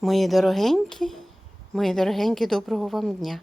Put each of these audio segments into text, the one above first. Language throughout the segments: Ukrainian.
Мої дорогенькі, мої дорогенькі, доброго вам дня.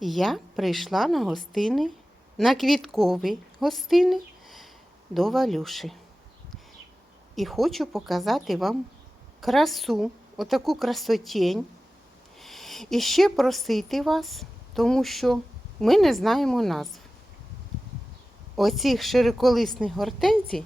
Я прийшла на гостини, на квіткові гостини до Валюші. І хочу показати вам красу, отаку красотень. І ще просити вас, тому що ми не знаємо назв. Оцих широколисних гортензій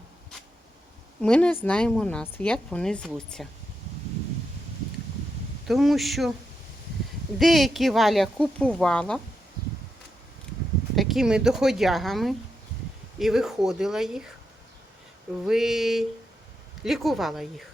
ми не знаємо назв, як вони звуться. Тому що деякі валя купувала такими доходягами і виходила їх, ви... лікувала їх.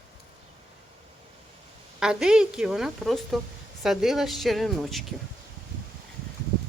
А деякі вона просто садила з череночків.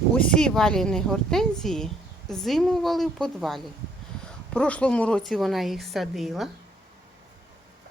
Усі валіни гортензії зимували в подвалі. В прошлому році вона їх садила,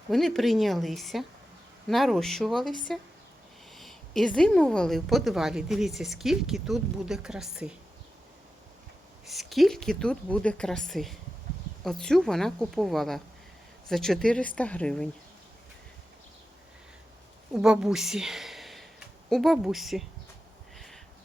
вони прийнялися, нарощувалися і зимували в подвалі. Дивіться, скільки тут буде краси. Скільки тут буде краси. Оцю вона купувала за 400 гривень. У бабусі. У бабусі.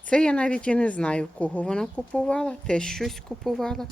Це я навіть і не знаю, кого вона купувала, теж щось купувала.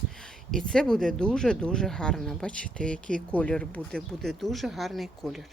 І це буде дуже-дуже гарно. Бачите, який колір буде. Буде дуже гарний колір.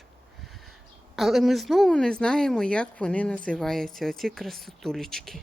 Але ми знову не знаємо, як вони називаються, оці красотулечки.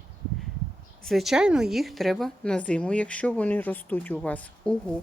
Звичайно, їх треба на зиму. Якщо вони ростуть у вас у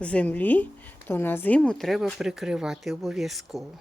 землі, то на зиму треба прикривати обов'язково.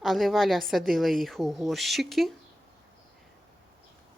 Але Валя садила їх у горщики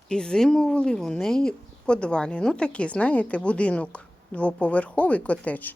і зимували у неї в подвалі. Ну, такий, знаєте, будинок двоповерховий котедж,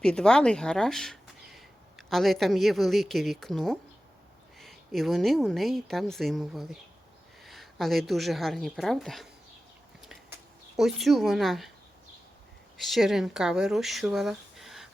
підвал і гараж, але там є велике вікно, і вони у неї там зимували. Але дуже гарні, правда? Оцю вона з черенка вирощувала,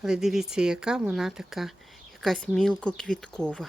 але дивіться, яка вона така, якась мілкоквіткова.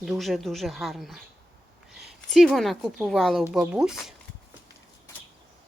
Дуже-дуже гарна. Ці вона купувала у бабусь.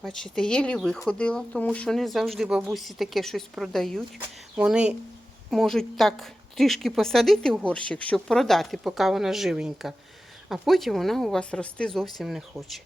Бачите, єлі виходила, тому що не завжди бабусі таке щось продають. Вони можуть так трішки посадити в горщик, щоб продати, поки вона живенька, а потім вона у вас рости зовсім не хоче.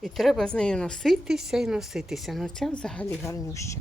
І треба з нею носитися і носитися. Ну ця взагалі гарнюща.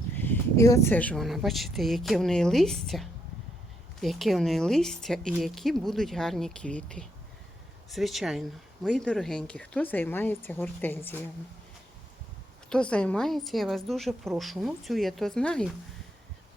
І оце ж вона, бачите, яке в неї листя, яке в неї листя і які будуть гарні квіти. Звичайно, мої дорогенькі, хто займається гортензіями? Хто займається, я вас дуже прошу. Ну, цю я то знаю.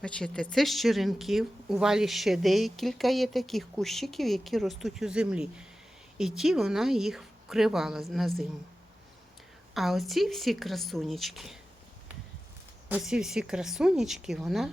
Бачите, це з черенків. У валі ще декілька є таких кущиків, які ростуть у землі. І ті вона їх вкривала на зиму. А оці всі красунечки, оці всі красунечки вона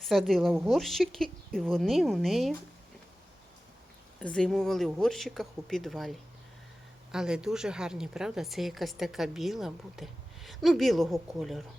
садила в горщики, і вони у неї зимували в горщиках у підвалі. Але дуже гарні, правда? Це якась така біла буде. Ну, білого кольору.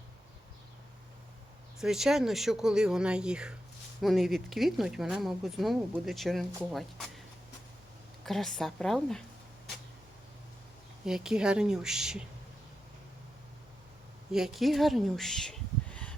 Звичайно, що коли вона їх, вони відквітнуть, вона, мабуть, знову буде черенкувати. Краса, правда? Які гарнющі. Які гарнющі.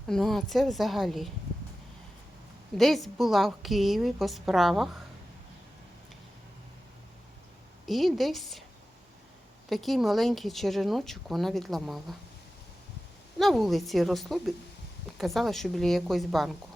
Ну, а це взагалі. Десь була в Києві по справах. І десь такий маленький череночок вона відламала. На вулиці росло, казала, що біля якоїсь банку.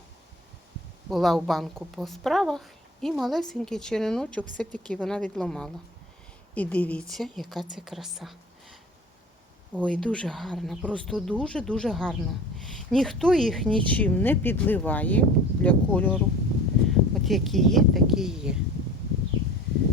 Була у банку по справах, і малесенький череночок все-таки вона відламала. І дивіться, яка це краса. Ой, дуже гарна, просто дуже-дуже гарна. Ніхто їх нічим не підливає для кольору. От які є, такі є.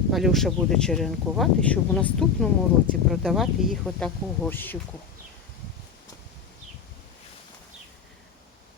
Валюша буде черенкувати, щоб у наступному році продавати їх отак у горщику.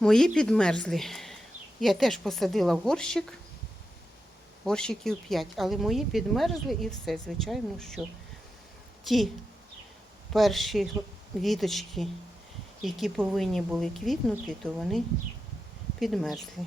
Мої підмерзли. Я теж посадила горщик, горщиків 5, але мої підмерзли і все. Звичайно, що ті перші віточки, які повинні були квітнути, то вони підмерзли.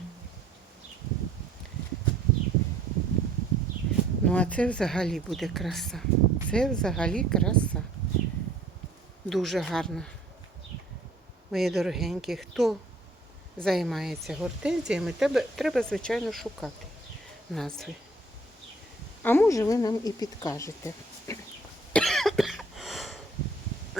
Ну, а це взагалі буде краса. Це взагалі краса. Дуже гарна. Мої дорогенькі, хто займається гортензіями, тебе, треба, звичайно, шукати назви. А може ви нам і підкажете.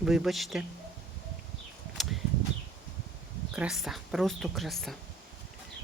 Вибачте. Краса, просто краса.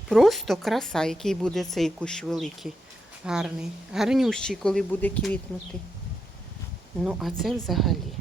Просто краса, який буде цей кущ великий, гарний, гарнющий, коли буде квітнути. Ну, а це взагалі.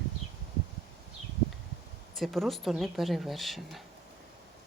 Це просто неперевершена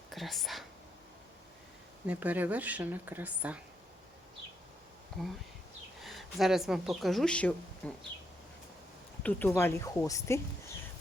краса. Неперевершена краса. Ой. Зараз вам покажу, що тут у валі хости.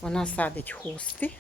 Вона садить хости.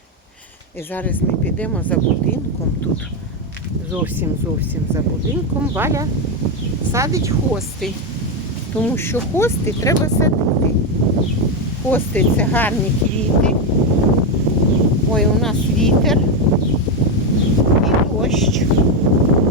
І зараз ми підемо за будинком. Тут зовсім зовсім за будинком Валя садить хости. Тому що хости треба садити. Хости це гарні квіти. Вітер і дощ.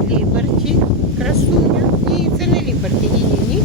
Ліберті, красуня. Ні, це не ліберті, ні, ні, ні.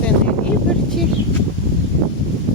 Це не ліберті.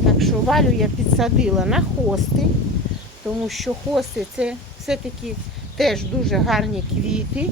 Так що валю я підсадила на хости, тому що хости це все-таки теж дуже гарні квіти.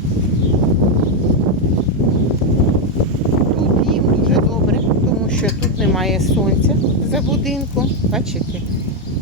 Тут їм дуже добре, тому що тут немає сонця за будинком. Бачите,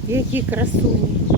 які красуні,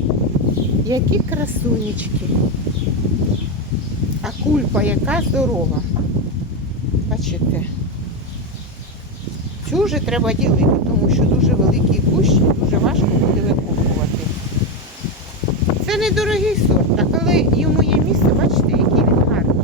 які красунечки. А кульпа яка здорова. Бачите? Цю вже треба ділити, тому що дуже великий кущ і дуже важко буде викопувати. Це недорогий сорт, так, але йому є місце, бачите, який він гарний.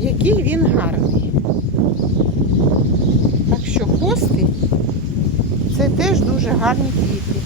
Який він гарний. Так що хости це теж дуже гарні квіти.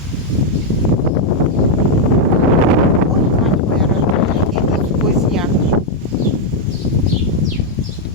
Ой, мать моя родина, який тут сквозняк.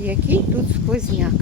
Який тут сквозняк.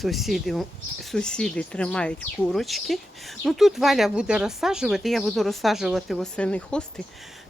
Сусіди, сусіди тримають курочки. Ну тут Валя буде розсаджувати, я буду розсаджувати восени хости,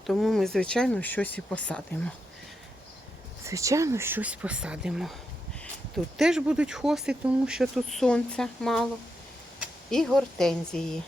тому ми, звичайно, щось і посадимо. Звичайно, щось посадимо. Тут теж будуть хости, тому що тут сонця мало. І гортензії.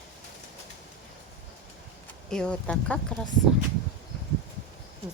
І отака краса.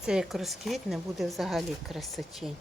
Це як розквітне, буде взагалі красотінь.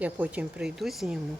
Я потім прийду зніму,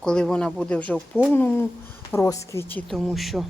коли вона буде вже в повному розквіті, тому що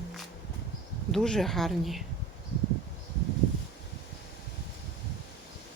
дуже гарні.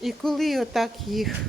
І коли отак їх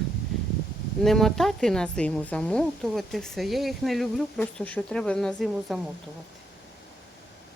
не мотати на зиму, замотувати все, я їх не люблю, просто що треба на зиму замотувати.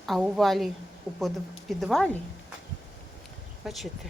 А у валі у підвалі, бачите,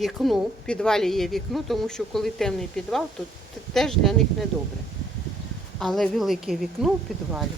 вікно, в підвалі є вікно, тому що коли темний підвал, то теж для них недобре. Але велике вікно в підвалі,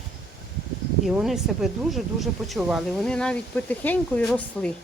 і вони себе дуже-дуже почували. Вони навіть потихеньку і росли.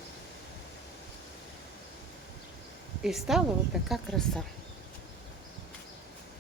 І стала от така краса.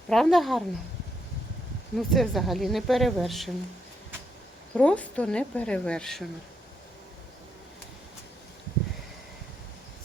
Правда гарно? Ну це взагалі не перевершено. Просто не перевершено.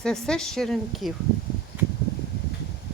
Це все з черенків.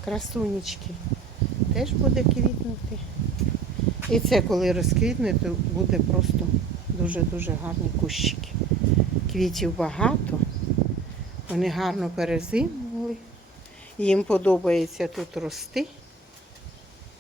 Красунечки. Теж буде квітнути. І це коли розквітне, то буде просто дуже-дуже гарні кущики. Квітів багато. Вони гарно перезимували. Їм подобається тут рости.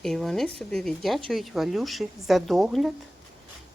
І вони собі віддячують валюші за догляд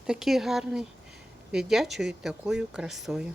такий гарний. Віддячують такою красою.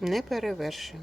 Не перевершено.